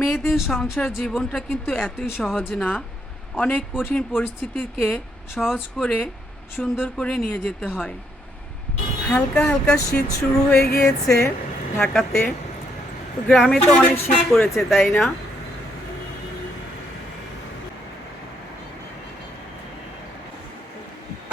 মেয়েদের সংসার জীবনটা কিন্তু এতই সহজ না। অনেক কঠিন পরিস্থিতিকে সহজ করে, সুন্দর করে নিয়ে যেতে হয়। হালকা হালকা শীত শুরু হয়ে গিয়েছে ঢাকাতে। গ্রামে তো অনেক শীত পড়েছে, তাই না?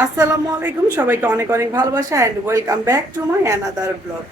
আসসালামু আলাইকুম, সবাইকে অনেক অনেক ভালোবাসা and welcome back to my another blog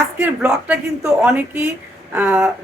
আজকের ব্লগটা কিন্তু অনেকই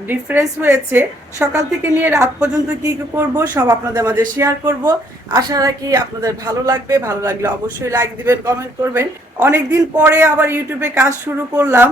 ডিফারেন্স হয়েছে। সকাল থেকে নিয়ে রাত পর্যন্ত কি কি করব, সব আপনাদের মাঝে শেয়ার করব। আশা রাখি আপনাদের ভালো লাগবে। ভালো লাগলে অবশ্যই লাইক দিবেন কমেন্ট করবেন। অনেক দিন পরে আবার ইউটিউবে কাজ শুরু করলাম।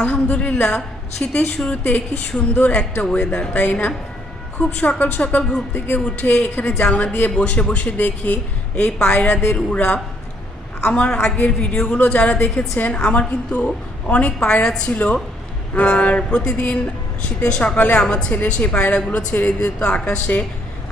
আলহামদুলিল্লাহ, শীতের শুরুতে কি সুন্দর একটা ওয়েদার তাই না? খুব সকাল সকাল ঘুম থেকে উঠে এখানে জানলা দিয়ে বসে বসে দেখি এই পায়রাদের উড়া। আমার আগের ভিডিওগুলো যারা দেখেছেন, আমার কিন্তু অনেক পায়রা ছিল। আর প্রতিদিন শীতের সকালে আমার ছেলে সেই পায়রাগুলো ছেড়ে দিত আকাশে।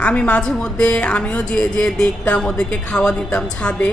আমি মাঝে মধ্যে আমিও যে যে দেখতাম, ওদেরকে খাওয়া দিতাম ছাদে।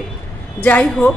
যাই হোক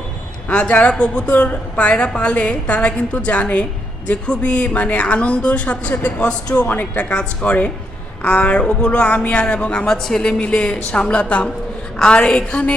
যারা কবুতর পায়রা পালে, তারা কিন্তু জানে যে খুবই মানে আনন্দর সাথে সাথে কষ্ট অনেকটা কাজ করে। আর ওগুলো আমি আর এবং আমার ছেলে মিলে সামলাতাম। আর এখানে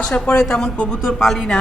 আসার পরে তেমন কবুতর পালি না।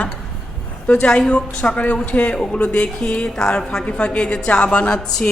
তো যাই হোক, সকালে উঠে ওগুলো দেখি, তার ফাঁকে ফাঁকে যে চা বানাচ্ছি।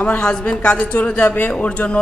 আমার হাজবেন্ড কাজে চলে যাবে, ওর জন্য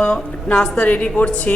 নাস্তা রেডি করছি।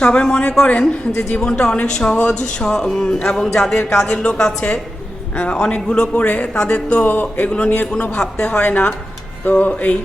সবাই মনে করেন যে জীবনটা অনেক সহজ এবং যাদের কাজের লোক আছে অনেকগুলো করে, তাদের তো এগুলো নিয়ে কোনো ভাবতে হয় না। তো এই,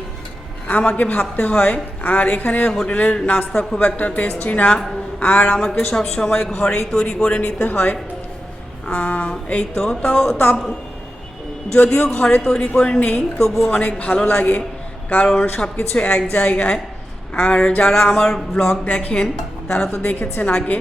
আমাকে ভাবতে হয়, আর এখানে হোটেলের নাস্তা খুব একটা টেস্টি না। আর আমাকে সব সময় ঘরেই তৈরি করে নিতে হয়। এই তো, তাও তা যদিও ঘরে তৈরি করে নেই, তবুও অনেক ভালো লাগে, কারণ সব কিছু এক জায়গায়। আর যারা আমার ব্লগ দেখেন, তারা তো দেখেছেন আগে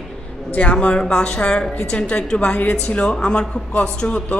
যে আমার বাসার কিচেনটা একটু বাইরে ছিল, আমার খুব কষ্ট হতো।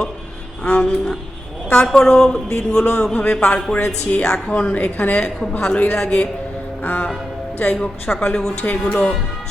তারপরও দিনগুলো ওভাবে পার করেছি, এখন এখানে খুব ভালোই লাগে। যাই হোক, সকালে উঠে এগুলো,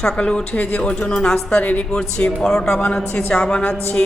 সকালে উঠে যে ওর জন্য নাস্তা রেডি করছি, পরোটা বানাচ্ছি, চা বানাচ্ছি,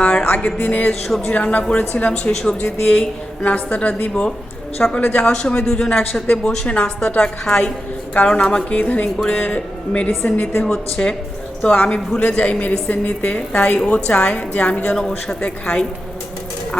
আর আগের দিনে সবজি রান্না করেছিলাম, সেই সবজি দিয়েই নাস্তাটা দিব। সকালে যাওয়ার সময় দুজন একসাথে বসে নাস্তাটা খাই, কারণ আমাকে ইদানিং করে মেডিসিন নিতে হচ্ছে। তো আমি ভুলে যাই মেডিসিন নিতে, তাই ও চায় যে আমি যেন ওর সাথে খাই।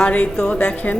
আর এই তো দেখেন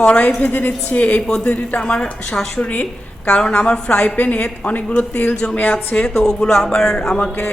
কড়াই ভেজে নিচ্ছি, এই পদ্ধতিটা আমার শাশুড়ির। কারণ আমার ফ্রাই প্যানে অনেকগুলো তেল জমে আছে, তো ওগুলো আবার আমাকে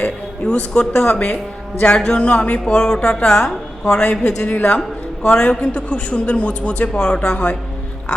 ইউজ করতে হবে, যার জন্য আমি পরোটাটা কড়াই ভেজে নিলাম। কড়াইও কিন্তু খুব সুন্দর মুচমুচে পরোটা হয়।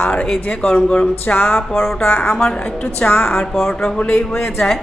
আর এই যে গরম গরম চা, পরোটা, আমার একটু চা আর পরোটা হলেই হয়ে যায়।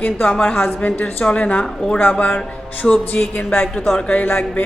কিন্তু আমার হাজব্যান্ডের চলে না, ওর আবার সবজি কিংবা একটু তরকারি লাগবে।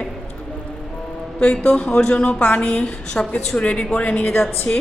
তো এই তো, ওর জন্য পানি সব কিছু রেডি করে নিয়ে যাচ্ছি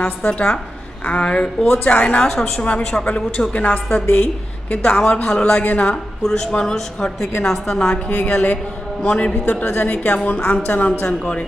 নাস্তাটা। আর ও চায় না সবসময় আমি সকালে উঠে ওকে নাস্তা দেই কিন্তু আমার ভালো লাগে না। পুরুষ মানুষ ঘর থেকে নাস্তা না খেয়ে গেলে মনের ভিতরটা জানি কেমন আনচান আনচান করে।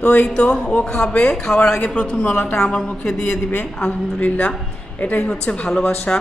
তো এই তো ও খাবে খাওয়ার আগে প্রথম নলাটা আমার মুখে দিয়ে দিবে আলহামদুলিল্লাহ। এটাই হচ্ছে ভালোবাসা।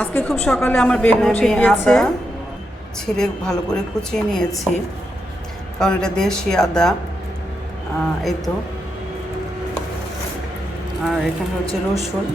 আজকে খুব সকালে আমার বেবি উঠে গিয়েছে। ছিঁড়ে ভালো করে কুচিয়ে নিয়েছি কারণ এটা দেশি আদা। এই তো। আর এখানে হচ্ছে রসুন।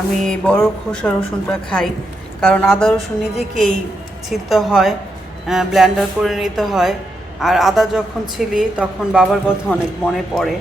আমি বড় খোসা রসুনটা খাই, কারণ আদা রসুন নিজেকেই ছিলতে হয় ব্ল্যান্ডার করে নিতে হয়। আর আদা যখন ছিলি, তখন বাবার কথা অনেক মনে পড়ে।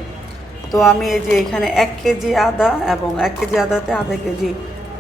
তো আমি এই যে এখানে এক কেজি আদা এবং এক কেজি আদাতে আধা কেজি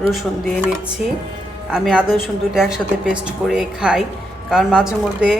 রসুন দিয়ে নিচ্ছি। আমি আদা রসুন দুটো একসাথে পেস্ট করে খাই, কারণ মাঝে মধ্যে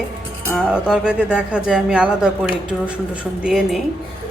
তরকারিতে দেখা যায় আমি আলাদা করে একটু রসুন টসুন দিয়ে নিই।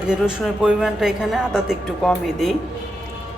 যে রসুনের পরিমাণটা এখানে আদাতে একটু কমই দিই।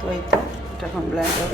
তো এই তো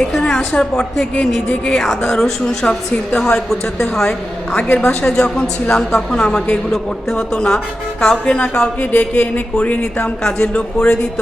এখানে আসার পর থেকে নিজেকেই আদা, রসুন সব ছিলতে হয় কোচাতে হয়। আগের বাসায় যখন ছিলাম তখন আমাকে এগুলো করতে হতো না। কাউকে না কাউকে ডেকে এনে করিয়ে নিতাম, কাজের লোক করে দিত।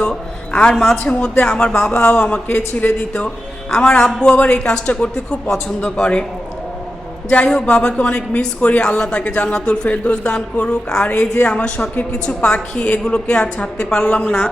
আর মাঝে মধ্যে আমার বাবাও আমাকে ছিলে দিত। আমার আব্বু আবার এই কাজটা করতে খুব পছন্দ করে। যাই হোক বাবাকে অনেক মিস করি। আল্লাহ তাকে জান্নাতুল ফেরদৌস দান করুক। আর এই যে আমার শখের কিছু পাখি, এগুলোকে আর ছাড়তে পারলাম না।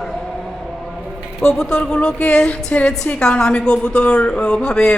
কবুতরগুলোকে ছেড়েছি, কারণ আমি কবুতর ওভাবে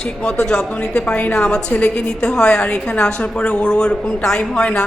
ঠিক মতো যত্ন নিতে পারি না। আমার ছেলেকে নিতে হয়, আর এখানে আসার পরে ওর ওরকম টাইম হয় না।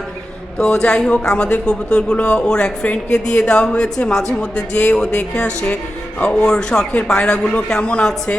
তো যাই হোক আমাদের কবুতরগুলো ওর এক ফ্রেন্ডকে দিয়ে দেওয়া হয়েছে। মাঝে মধ্যে যে ও দেখে আসে। ওর শখের পায়রাগুলো কেমন আছে।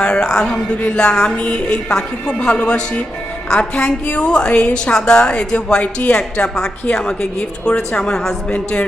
আর আলহামদুলিল্লাহ আমি এই পাখি খুব ভালোবাসি। আর থ্যাংক ইউ এই সাদা, এই যে হোয়াইটি একটা পাখি আমাকে গিফট করেছে আমার হাজব্যান্ডের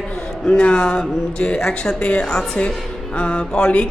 যে একসাথে আছে কলিগ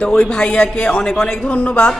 তো ওই ভাইয়াকে অনেক অনেক ধন্যবাদ।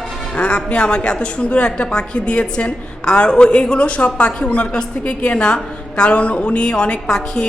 আপনি আমাকে এত সুন্দর একটা পাখি দিয়েছেন। আর ও, এগুলো সব পাখি ওনার কাছ থেকে কেনা। কারণ উনি অনেক পাখি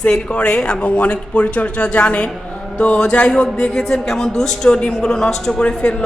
সেল করে এবং অনেক পরিচর্যা জানে। তো যাই হোক, দেখেছেন কেমন দুষ্ট ডিমগুলো নষ্ট করে ফেলল।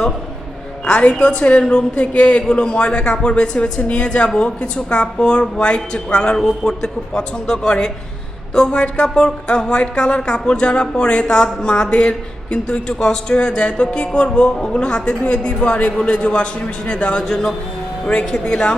আর এই তো ছেলের রুম থেকে এগুলো ময়লা কাপড় বেছে বেছে নিয়ে যাব। কিছু কাপড় হোয়াইট কালার ও পরতে খুব পছন্দ করে। তো হোয়াইট কাপড়, হোয়াইট কালার কাপড় যারা পরে তার মাদের কিন্তু একটু কষ্ট হয়ে যায়। তো কি করব? ওগুলো হাতে ধুয়ে দিব আর এগুলো যে ওয়াশিং মেশিনে দেওয়ার জন্য রেখে দিলাম।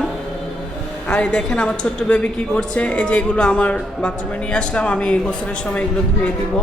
আর এই দেখেন আমার ছোট্ট বেবি কি করছে? এই যে এগুলো আমার বাথরুমে নিয়ে আসলাম। আমি এই গোসলের সময় এগুলো ধুয়ে দিব।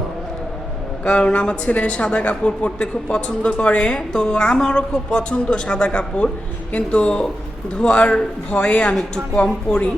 কারণ আমার ছেলে সাদা কাপড় পরতে খুব পছন্দ করে। তো আমারও খুব পছন্দ সাদা কাপড়, কিন্তু ধোয়ার ভয়ে আমি একটু কম পরি।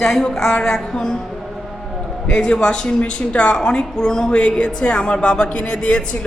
যাই হোক, আর এখন এই যে ওয়াশিং মেশিনটা অনেক পুরনো হয়ে গেছে, আমার বাবা কিনে দিয়েছিল।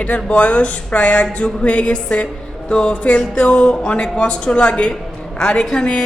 এটার বয়স প্রায় এক যুগ হয়ে গেছে, তো ফেলতেও অনেক কষ্ট লাগে। আর এখানে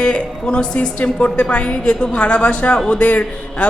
কোনো সিস্টেম করতে পারিনি, যেহেতু ভাড়া বাসা, ওদের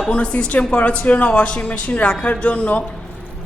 কোনো সিস্টেম করা ছিল না ওয়াশিং মেশিন রাখার জন্য।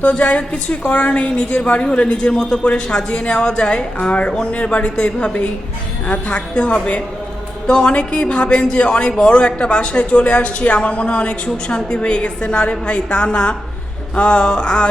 তো যাই হোক, কিছুই করার নেই। নিজের বাড়ি হলে নিজের মতো করে সাজিয়ে নেওয়া যায়, আর অন্যের বাড়িতে এইভাবেই থাকতে হবে। তো অনেকেই ভাবেন যে অনেক বড় একটা বাসায় চলে আসছি, আমার মনে হয় অনেক সুখ শান্তি হয়ে গেছে। না রে ভাই, তা না।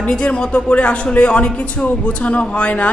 নিজের মতো করে আসলে অনেক কিছু গোছানো হয় না।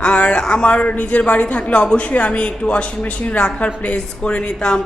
আর আমার নিজের বাড়ি থাকলে অবশ্যই আমি একটু ওয়াশিং মেশিন রাখার প্লেস করে নিতাম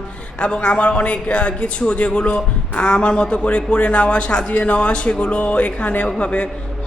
এবং আমার অনেক কিছু যেগুলো আমার মতো করে করে নেওয়া, সাজিয়ে নেওয়া সেগুলো এখানে ওভাবে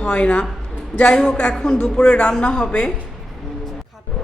হয় না। যাই হোক, এখন দুপুরে রান্না হবে।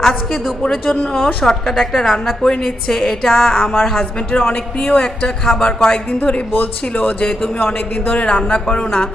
আজকে দুপুরের জন্য শর্টকাট একটা রান্না করে নিচ্ছে। এটা আমার হাজব্যান্ডের অনেক প্রিয় একটা খাবার। কয়েকদিন ধরে বলছিল যে, তুমি অনেক দিন ধরে রান্না করো না।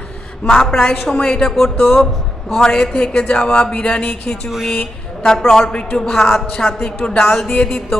মা প্রায় সময় এটা করতো ঘরে থেকে যাওয়া, বিরিয়ানি, খিচুড়ি, তারপর অল্প একটু ভাত, সাথে একটু ডাল দিয়ে দিত।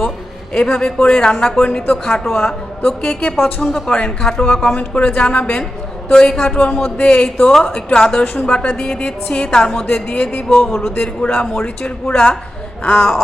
এভাবে করে রান্না করে নিত খাটোয়া। তো কে কে পছন্দ করেন খাটোয়া কমেন্ট করে জানাবেন। তো এই খাটোয়ার মধ্যে এই তো একটু আদা, রসুন বাটা দিয়ে দিচ্ছি। তার মধ্যে দিয়ে দিব হলুদের গুঁড়া, মরিচের গুঁড়া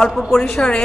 অল্প পরিসরে।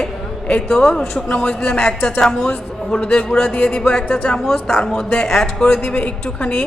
এই তো শুকনো মরিচ দিলাম এক চা চামচ, হলুদের গুঁড়া দিয়ে দিব এক চা চামচ। তার মধ্যে অ্যাড করে দিবে একটুখানি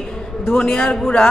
ধনিয়ার গুঁড়া।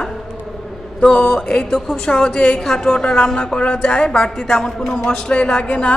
তো এই তো খুব সহজে এই খাটোয়াটা রান্না করা যায়, বাড়তি তেমন কোনো মশলাই লাগে না।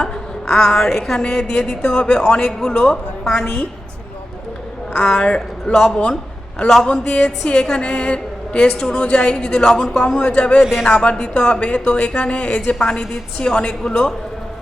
আর এখানে দিয়ে দিতে হবে অনেকগুলো পানি আর লবণ। লবণ দিয়েছি এখানে টেস্ট অনুযায়ী, যদি লবণ কম হয়ে যাবে দেন আবার দিতে হবে। তো এখানে এই যে পানি দিচ্ছি অনেকগুলো।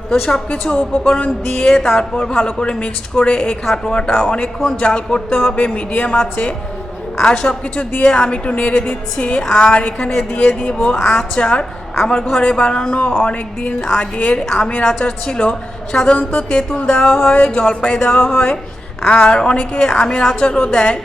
তো সব কিছু উপকরণ দিয়ে তারপর ভালো করে মিক্সড করে এই খাটোয়াটা অনেকক্ষণ জাল করতে হবে মিডিয়াম আছে। আর সব কিছু দিয়ে আমি একটু নেড়ে দিচ্ছি। আর এখানে দিয়ে দিব আচার। আমার ঘরে বানানো অনেক দিন আগের আমের আচার ছিল। সাধারণত তেঁতুল দেওয়া হয়, জলপাই দেওয়া হয়। আর অনেকে আমের আচারও দেয়।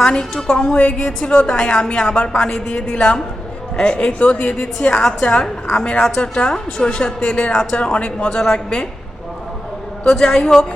পানি একটু কম হয়ে গিয়েছিল, তাই আমি আবার পানি দিয়ে দিলাম। এই তো দিয়ে দিচ্ছি আচার। আমের আচারটা, সরিষার তেলের আচার অনেক মজা লাগবে। তো যাই হোক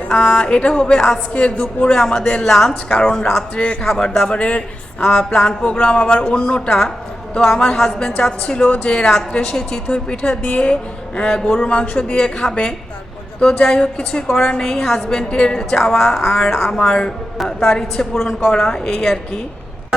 এটা হবে আজকের দুপুরে আমাদের লাঞ্চ কারণ রাত্রে খাবার দাবারের প্ল্যান প্রোগ্রাম আবার অন্যটা। তো আমার হাজব্যান্ড চাচ্ছিল যে রাত্রে সে চিতই পিঠা দিয়ে গরুর মাংস দিয়ে খাবে। তো যাই হোক, কিছুই করার নেই হাজব্যান্ডের চাওয়া আর আমার তার ইচ্ছে পূরণ করা, এই আর কি।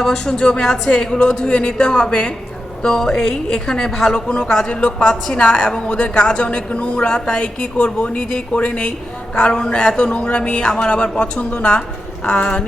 বাসন জমে আছে এগুলো ধুয়ে নিতে হবে। তো এই এখানে ভালো কোনো কাজের লোক পাচ্ছি না এবং ওদের কাজ অনেক নোংরা, তাই কি করব? নিজেই করে নেই। কারণ এত নোংরামি আমার আবার পছন্দ না।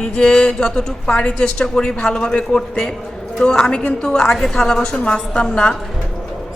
নিজে যতটুকু পারি চেষ্টা করি ভালোভাবে করতে। তো আমি কিন্তু আগে থালা বাসন মাজতাম না।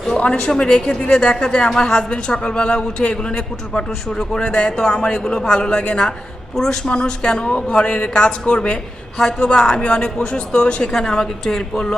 তো অনেক সময় রেখে দিলে দেখা যায় আমার হাজবেন্ড সকালবেলা উঠে এগুলো নিয়ে কুটুর পাটুর শুরু করে দেয়। তো আমার এগুলো ভালো লাগে না। পুরুষ মানুষ কেন ঘরের কাজ করবে? হয়তো বা আমি অনেক অসুস্থ, সেখানে আমাকে একটু হেল্প করল।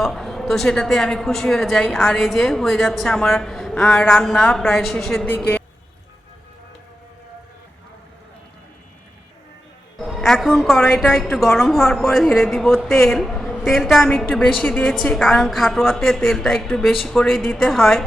তো সেটাতে আমি খুশি হয়ে যাই। আর এই যে হয়ে যাচ্ছে আমার রান্না প্রায় শেষের দিকে। এখন কড়াইটা একটু গরম হওয়ার পরে ঢেলে দিব তেল। তেলটা আমি একটু বেশি দিয়েছি, কারণ খাটোয়াতে তেলটা একটু বেশি করেই দিতে হয়।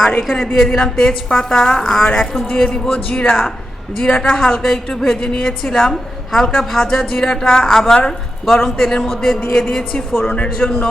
আর এখানে দিয়ে দিলাম তেজপাতা, আর এখন দিয়ে দিব জিরা। জিরাটা হালকা একটু ভেজে নিয়েছিলাম। হালকা ভাজা জিরাটা আবার গরম তেলের মধ্যে দিয়ে দিয়েছি ফোড়নের জন্য।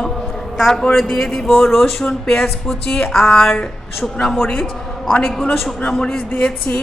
তারপরে দিয়ে দিব রসুন, পেঁয়াজ কুচি আর শুকনা মরিচ। অনেকগুলো শুকনা মরিচ দিয়েছি।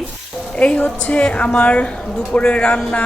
এই হচ্ছে আমার দুপুরের রান্না।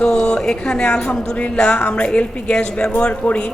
তো এখানে আলহামদুলিল্লাহ আমরা এলপি গ্যাস ব্যবহার করি।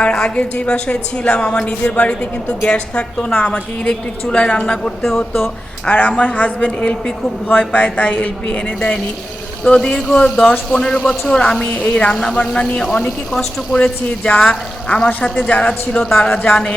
আর আগের যে বাসায় ছিলাম, আমার নিজের বাড়িতে কিন্তু গ্যাস থাকতো না, আমাকে ইলেকট্রিক চুলায় রান্না করতে হতো। আর আমার হাজব্যান্ড এলপি খুব ভয় পায়, তাই এলপি এনে দেয়নি। তো দীর্ঘ দশ পনেরো বছর আমি এই রান্নাবান্না নিয়ে অনেকই কষ্ট করেছি, যা আমার সাথে যারা ছিল তারা জানে।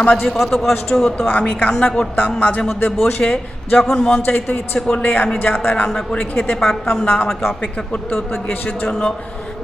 আমার যে কত কষ্ট হতো, আমি কান্না করতাম মাঝে মধ্যে বসে। যখন মন চাইতো, ইচ্ছে করলে আমি যা তা রান্না করে খেতে পারতাম না, আমাকে অপেক্ষা করতে হতো গ্যাসের জন্য।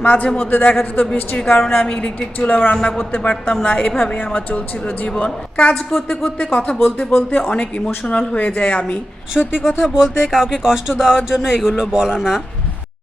মাঝে মধ্যে দেখা যেত বৃষ্টির কারণে আমি ইলেকট্রিক চুলাও রান্না করতে পারতাম না, এভাবেই আমার চলছিল জীবন। কাজ করতে করতে, কথা বলতে বলতে অনেক ইমোশনাল হয়ে যায় আমি। সত্যি কথা বলতে কাউকে কষ্ট দেওয়ার জন্য এগুলো বলা না।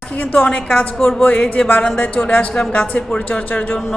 আজকে কিন্তু অনেক কাজ করব, এই যে বারান্দায় চলে আসলাম গাছের পরিচর্যার জন্য।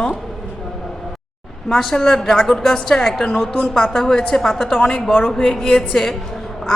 মাসাল্লাহ ড্রাগন গাছটা একটা নতুন পাতা হয়েছে, পাতাটা অনেক বড় হয়ে গিয়েছে।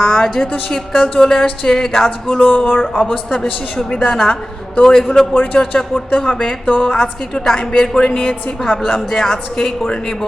আর যেহেতু শীতকাল চলে আসছে, গাছগুলোর অবস্থা বেশি সুবিধা না। তো এগুলো পরিচর্যা করতে হবে। তো আজকে একটু টাইম বের করে নিয়েছি, ভাবলাম যে আজকেই করে নেব।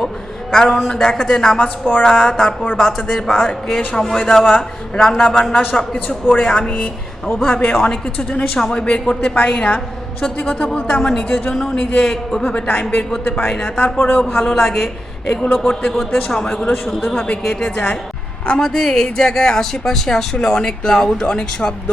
কারণ দেখা যায় নামাজ পড়া, তারপর বাচ্চাদের বাকে সময় দেওয়া রান্না বান্না সব কিছু করে আমি ওভাবে অনেক কিছুর জন্য সময় বের করতে পারি না। সত্যি কথা বলতে আমার নিজের জন্য নিজে ওইভাবে টাইম বের করতে পারি না। তারপরেও ভালো লাগে এগুলো করতে করতে সময়গুলো সুন্দরভাবে কেটে যায়। আমাদের এই জায়গায় আশেপাশে আসলে অনেক ক্লাউড অনেক শব্দ।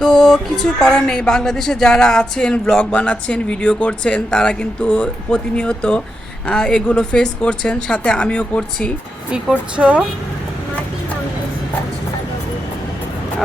তো কিছু করার নেই। বাংলাদেশে যারা আছেন ব্লগ বানাচ্ছেন ভিডিও করছেন, তারা কিন্তু প্রতিনিয়ত এগুলো ফেস করছেন, সাথে আমিও করছি। কি করছ।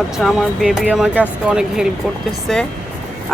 আচ্ছা আমার বেবি আমাকে আজকে অনেক হেল্প করতেছে।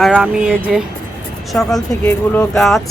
আর আমি এই যে সকাল থেকে এগুলো গাছ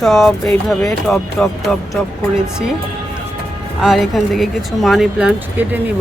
সব এইভাবে টপ টপ টপ টপ করেছি। আর এখান থেকে কিছু মানি প্লান্ট কেটে নিব।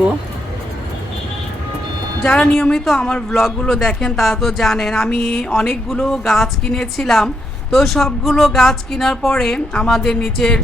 যারা নিয়মিত আমার ব্লগগুলো দেখেন, তারা তো জানেন, আমি অনেকগুলো গাছ কিনেছিলাম। তো সবগুলো গাছ কেনার পরে আমাদের নিচের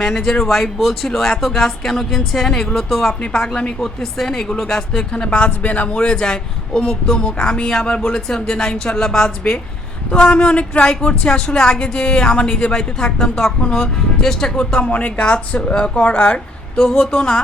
ম্যানেজারের ওয়াইফ বলছিল, এত গাছ কেন কিনছেন? এগুলো তো আপনি পাগলামি করতেছেন, এগুলো গাছ তো এখানে বাঁচবে না, মরে যায়। অমুক তমুক, আমি আবার বলেছিলাম যে, না ইনশাল্লাহ বাঁচবে। তো আমি অনেক ট্রাই করছি, আসলে আগে যে আমার নিজের বাড়িতে থাকতাম, তখনও চেষ্টা করতাম অনেক গাছ করার। তো হতো না।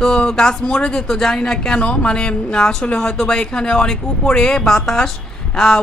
তো গাছ মরে যেত, জানি না কেন। মানে আসলে হয়তো বা এখানে অনেক উপরে বাতাস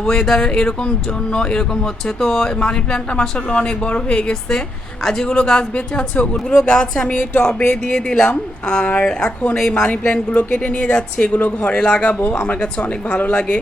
ওয়েদার এরকম জন্য এরকম হচ্ছে। তো মানি প্ল্যান্টটা মাসাল্লাহ অনেক বড় হয়ে গেছে। আর যেগুলো গাছ বেঁচে আছে, ওগুলো গাছ আমি টবে দিয়ে দিলাম। আর এখন এই মানি প্ল্যান্টগুলো কেটে নিয়ে যাচ্ছি, এগুলো ঘরে লাগাবো। আমার কাছে অনেক ভালো লাগে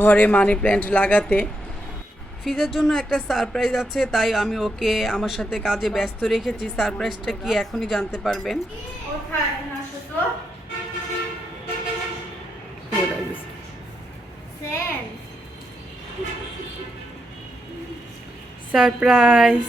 ঘরে মানি প্ল্যান্ট লাগাতে। ফিজের জন্য একটা সারপ্রাইজ আছে, তাই আমি ওকে আমার সাথে কাজে ব্যস্ত রেখেছি। সারপ্রাইজটা কি এখনই জানতে পারবেন. সারপ্রাইজ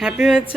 হ্যাপি হয়েছ?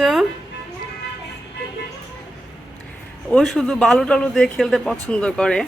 ও শুধু বালু টালু দিয়ে খেলতে পছন্দ করে।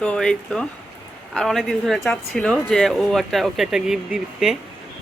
তো এই তো। আর অনেক দিন ধরে চাচ্ছিল যে ও একটা ওকে একটা গিফট দিতে।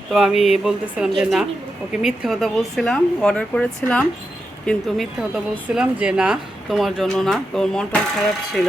তো আমি বলতেছিলাম যে না ওকে মিথ্যে কথা বলছিলাম অর্ডার করেছিলাম। কিন্তু মিথ্যে কথা বলছিলাম যে না তোমার জন্য না তোর মনটা খারাপ ছিল।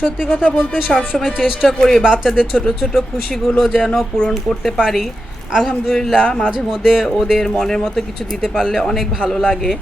সত্যি কথা বলতে সবসময় চেষ্টা করি বাচ্চাদের ছোট ছোট খুশিগুলো যেন পূরণ করতে পারি। আলহামদুলিল্লাহ মাঝে মধ্যে ওদের মনের মতো কিছু দিতে পারলে অনেক ভালো লাগে।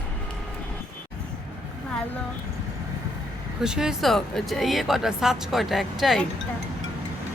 ভালো। খুশি হয়েছ? ইয়ে কটা? সাজ কয়টা? একটাই?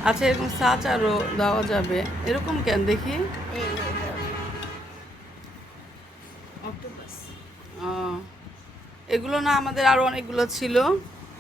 আচ্ছা এরকম সাচ আরও দেওয়া যাবে। এরকম কেন? দেখি এই যে, আহ, এগুলো না আমাদের আরও অনেকগুলো ছিল।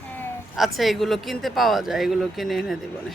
হ্যাঁ, আচ্ছা এগুলো কিনতে পাওয়া যায় এগুলো কিনে এনে দেবো না।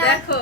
দেখো।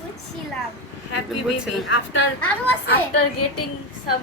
বুঝছিলাম। Happy baby after after getting some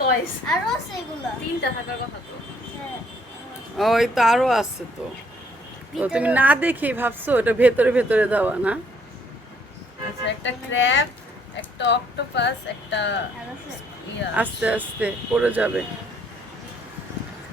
toys আরও আছে এগুলো। তিনটা থাকার কথা তো। হ্যাঁ, ওই তো আরও আছে তো। তো তুমি না দেখেই ভাবছ এটা ভেতরে ভেতরে দেওয়া না? আচ্ছা একটা ক্র্যাব একটা অক্টোপাস একটা আস্তে আস্তে পড়ে যাবে।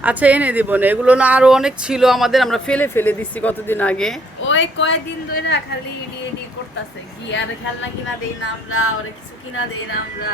আচ্ছা এনে দিব না। এগুলো না আরও অনেক ছিল আমাদের আমরা ফেলে ফেলে দিচ্ছি কতদিন আগে। ওই কয়েকদিন ধরে খালি ইডি ইডি করতেছে। কি আর খেলনা কিনা দেই না আমরা ওরে কিছু কিনা দেই না আমরা।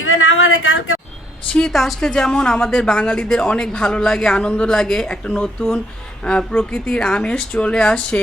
ইভেন আমারে কালকে শীত আসলে যেমন আমাদের বাঙালিদের অনেক ভালো লাগে আনন্দ লাগে একটা নতুন প্রকৃতির আমেজ চলে আসে।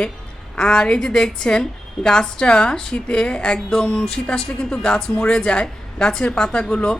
আর এই যে দেখছেন গাছটা শীতে একদম, শীত আসলে কিন্তু গাছ মরে যায়, গাছের পাতাগুলো।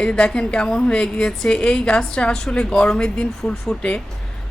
এই যে দেখেন কেমন হয়ে গিয়েছে। এই গাছটা আসলে গরমের দিন ফুল ফুটে।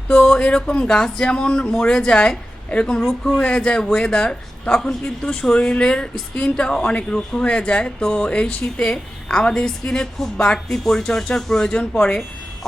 তো এরকম গাছ যেমন মরে যায়, এরকম রুক্ষ হয়ে যায় ওয়েদার তখন কিন্তু শরীরের স্কিনটাও অনেক রুক্ষ হয়ে যায়। তো এই শীতে আমাদের স্কিনে খুব বাড়তি পরিচর্যার প্রয়োজন পড়ে।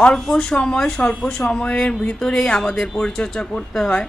অল্প সময়, স্বল্প সময়ের ভিতরেই আমাদের পরিচর্যা করতে হয়।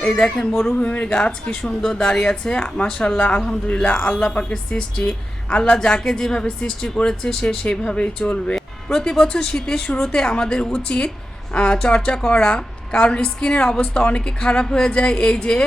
এই দেখেন, মরুভূমির গাছ কি সুন্দর দাঁড়িয়ে আছে। মাশাল্লাহ আলহামদুলিল্লাহ, আল্লাহ পাকের সৃষ্টি। আল্লাহ যাকে যেভাবে সৃষ্টি করেছে, সে সেইভাবেই চলবে। প্রতি বছর শীতের শুরুতে আমাদের উচিত চর্চা করা। কারণ স্কিনের অবস্থা অনেকে খারাপ হয়ে যায়। এই যে,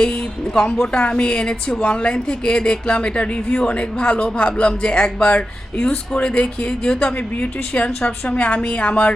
এই কম্বোটা আমি এনেছি অনলাইন থেকে, দেখলাম এটা রিভিউ অনেক ভালো। ভাবলাম যে একবার ইউজ করে দেখি। যেহেতু আমি বিউটিশিয়ান, সবসময় আমি আমার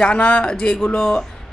জানা যেগুলো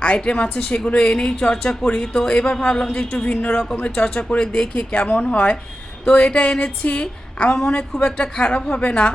আইটেম আছে সেগুলো এনেই চর্চা করি। তো এবার ভাবলাম যে একটু ভিন্ন রকমের চর্চা করে দেখি কেমন হয়। তো এটা এনেছি। আমার মনে খুব একটা খারাপ হবে না।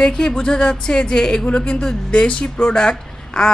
দেখেই বোঝা যাচ্ছে যে এগুলো কিন্তু দেশি প্রোডাক্ট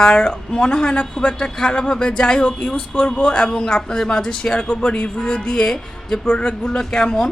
আর মনে হয় না খুব একটা খারাপ হবে। যাই হোক ইউজ করব এবং আপনাদের মাঝে শেয়ার করব রিভিউ দিয়ে যে প্রোডাক্টগুলো কেমন।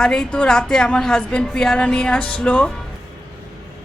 আর এই তো রাতে আমার হাজব্যান্ড পেয়ারা নিয়ে আসলো।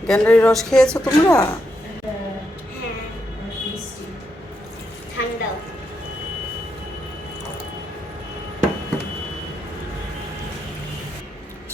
গ্যান্ডারি রস খেয়েছো তোমরা?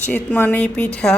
শীত মানেই পিঠা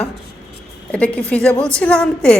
এটা কি ফিজা বলছিল আনতে?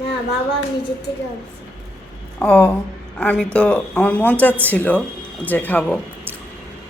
না বাবা নিজের থেকে আনছে। ও আমি তো আমার মন চাচ্ছিল যে খাব।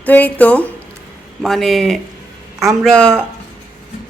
তো এই তো মানে আমরা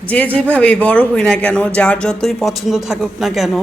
যে যেভাবেই বড় হই না কেন যার যতই পছন্দ থাকুক না কেন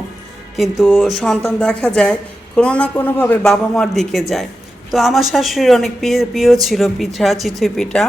কিন্তু সন্তান দেখা যায় কোনো না কোনোভাবে বাবা মার দিকে যায়। তো আমার শাশুড়ির অনেক প্রিয় ছিল পিঠা চিথই পিঠা।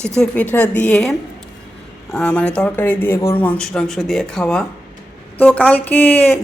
চিথই পিঠা দিয়ে মানে তরকারি দিয়ে গরু মাংস টাংস দিয়ে খাওয়া। তো কালকে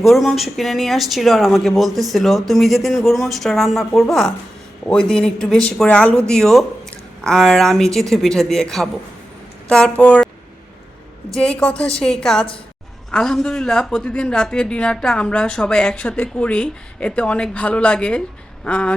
গরু মাংস কিনে নিয়ে আসছিল আর আমাকে বলতেছিল, তুমি যেদিন গরু মাংসটা রান্না করবা, ওই দিন একটু বেশি করে আলু দিও আর আমি চিথই পিঠা দিয়ে খাব। তারপর যেই কথা, সেই কাজ আলহামদুলিল্লাহ, প্রতিদিন রাতের ডিনারটা আমরা সবাই একসাথে করি। এতে অনেক ভালো লাগে।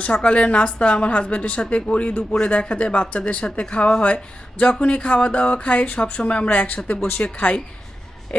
সকালের নাস্তা আমার হাজব্যান্ডের সাথে করি, দুপুরে দেখা যায় বাচ্চাদের সাথে খাওয়া হয়। যখনই খাওয়া দাওয়া খাই, সবসময় আমরা একসাথে বসে খাই।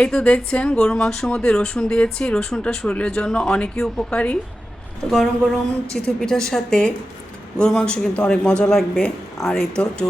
এই তো দেখছেন গরু মাংসের মধ্যে রসুন দিয়েছি। রসুনটা শরীরের জন্য অনেকই উপকারী। তো গরম গরম চিতই পিঠার সাথে গরু মাংস কিন্তু অনেক মজা লাগবে। আর এই তো একটু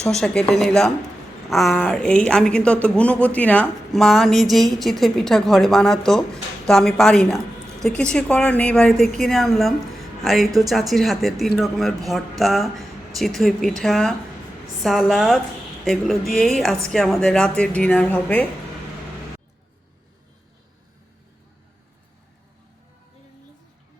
শশা কেটে নিলাম। আর এই আমি কিন্তু অত গুণবতী না। মা নিজেই চিথে পিঠা ঘরে বানাতো, তো আমি পারি না। তো কিছু করার নেই, বাড়িতে কিনে আনলাম। আর এই তো চাচির হাতে তিন রকমের ভর্তা চিথই পিঠা, সালাদ, এগুলো দিয়েই আজকে আমাদের রাতের ডিনার হবে।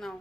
নাও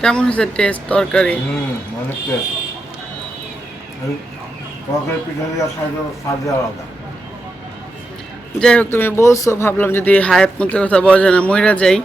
কেমন হয়েছে টেস্ট তরকারি? হুম অনেক টেস্ট তরকারি আলাদা। যাই হোক তুমি বলছো ভাবলাম যদি হায়াত মতো কথা বলা যায় না মইরা যাই।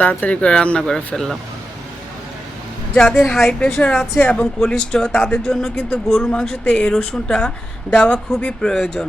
তাড়াতাড়ি করে রান্না করে ফেললাম। যাদের হাই প্রেশার আছে এবং কোলেস্ট্রল তাদের জন্য কিন্তু গরু মাংসতে এই রসুনটা দেওয়া খুবই প্রয়োজন।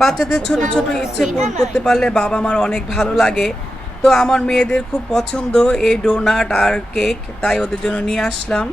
বাচ্চাদের ছোট ছোট ইচ্ছে পূরণ করতে পারলে বাবা মার অনেক ভালো লাগে। তো আমার মেয়েদের খুব পছন্দ এই ডোনাট আর কেক তাই ওদের জন্য নিয়ে আসলাম।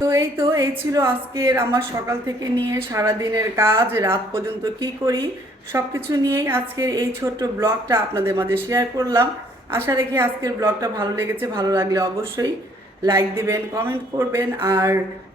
তো এই তো, এই ছিল আজকের আমার সকাল থেকে নিয়ে সারা দিনের কাজ, রাত পর্যন্ত কি করি সব কিছু নিয়েই আজকের এই ছোট্ট ব্লগটা আপনাদের মাঝে শেয়ার করলাম। আশা রেখে আজকের ব্লগটা ভালো লেগেছে, ভালো লাগলে অবশ্যই লাইক দিবেন কমেন্ট করবেন আর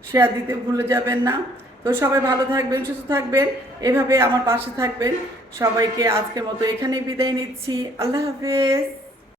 শেয়ার দিতে ভুলে যাবেন না। তো সবাই ভালো থাকবেন, সুস্থ থাকবেন, এভাবে আমার পাশে থাকবেন। সবাইকে আজকের মতো এখানেই বিদায় নিচ্ছি। আল্লাহ হাফেজ।